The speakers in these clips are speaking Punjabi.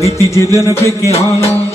ਨੀ ਤੀਜੇ ਦਿਨ ਪੇਕਿਆਂ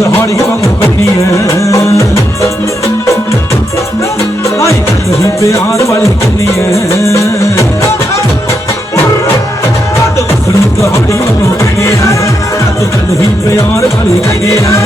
ਨੂੰ ਅਖਰੀ ਕਹਾਣੀ ਵਾਂਗ ਬਣੀ ਐ ਆਈ ਨਹੀਂ ਪਿਆਰ ਵਾਲੀ ਕਿੰਨੀ ਐ ਅਖਰੀ ਕਹਾਣੀ ਵਾਂਗ ਬਣੀ ਐ ਤੂੰ ਨਹੀਂ ਪਿਆਰ ਵਾਲੀ ਕਿੰਨੀ ਐ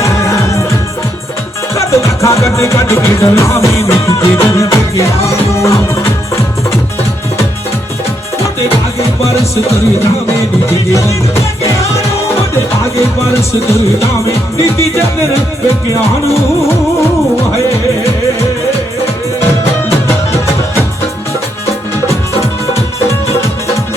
ਕਦ ਅੱਖਾਂ ਕੱਢ ਕੱਢ ਕੇ ਦਲਾਮੀ ਵਿੱਚ ਜਿਹਦੇ ਪਿਆ ਉਹਦੇ ਆਗੇ ਬਰਸ ਤੇਰੀ ਨਾਮੇ ਨਿੱਜੀ ਉਹਦੇ ਆਗੇ ਬਰਸ ਨਾਮੇ ਨਿੱਜੀ ਜਨਰ ਵਿਗਿਆਨੂ ਹੈ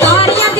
ਤਾਰੀਆਂ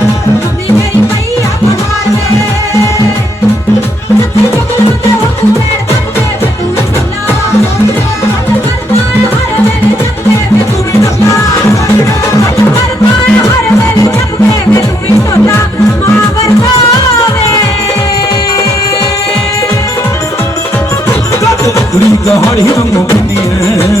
ਅਖਰੀ ਕਹਾਣੀ ਵਾਂਗ ਬਣੀ ਐ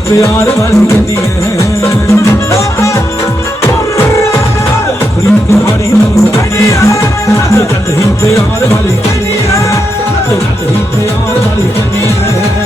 ਪਿਆਰ ਵਾਲੀ ਕਿੰਨੀ ਐ ਅਖਰੀ ਕਹਾਣੀ ਵਾਂਗ ਬਣੀ ਐ ਨਹੀਂ ਪਿਆਰ ਵਾਲੀ ਕਿੰਨੀ ਐ ਨਹੀਂ ਪਿਆਰ ਵਾਲੀ ਕਿੰਨੀ ਐ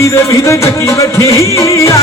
ਦੀ ਦੇ ਵੀ ਚੱਕੀ ਬੈਠੀ ਆ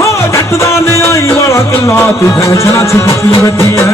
ਹੋ ਜੱਟ ਦਾ ਨਿਆਈ ਵਾਲਾ ਕਿੱਲਾ ਤੂੰ ਫੈਸ਼ਨਾਂ ਚ ਪੱਕੀ ਬੈਠੀ ਆ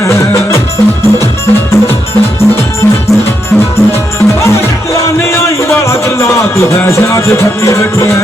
ਹੋ ਜੱਟ ਦਾ ਨਿਆਈ ਵਾਲਾ ਕਿਲਾ ਤੂੰ ਫੈਸ਼ਨਾਂ ਚ ਪੱਕੀ ਬੈਠੀ ਆ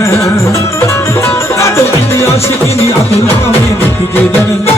ਕਾਟੋ ਇੰਨੀ ਆਸ਼ਿਕੀ ਨੀ ਅਤਨਾ ਮੇ ਨਿੱਕੇ ਦਿਨ ਬੱਕਿਆਨੋ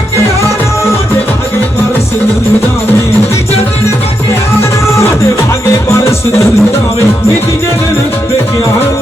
سدر داوي نيكي جگن پہ کیا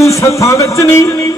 ਤੂੰ ਸੱਥਾਂ ਵਿੱਚ ਨਹੀਂ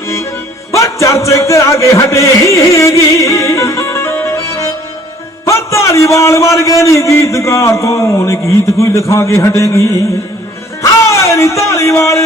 ਉਹ ਚਰਚ ਕਰਾ ਕੇ ਹਟੇਗੀ ਧਾਰੀਵਾਲ ਵਰਗੇ ਨਹੀਂ ਗੀਤਕਾਰ ਤੋਂ ਨੇ ਗੀਤ ਕੋਈ ਲਿਖਾ ਕੇ ਹਟੇਗੀ? ਹਾਏ ਨਹੀਂ ਧਾਰੀਵਾਲ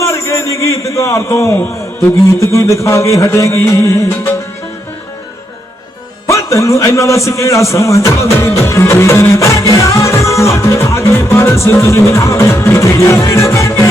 ਵਰਗੇ ਨਹੀਂ ਗੀਤਕਾਰ ਤੋਂ ਤੂੰ ਗੀਤ ਕੋਈ ਲਿਖਾ ਕੇ ਹਟੇਗੀ? ਪਰ ਤੈਨੂੰ ਇਹਨਾਂ ਦਾ ਸਿਕੇੜਾ ਸਮਝ ਆਵੇ ਨਾ ਤੂੰ ਜਿਹੜੇ ਤੱਕਿਆ ਨੂੰ ਆਪਣੇ ਆਗੇ ਪਰਸ ਤੂੰ ਮਿਲਾਵੇ ਤੇਰੇ ਜਿਹੜੇ ਤੱਕਿਆ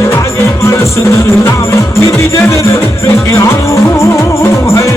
ਨੂੰ ਆਗੇ ਪਰ ਸੁੰਦਰ ਨਾਵੇਂ ਕਿਤੇ ਜਿਹੜੇ ਬੈਗਿਆ ਨੂੰ ਹੈ।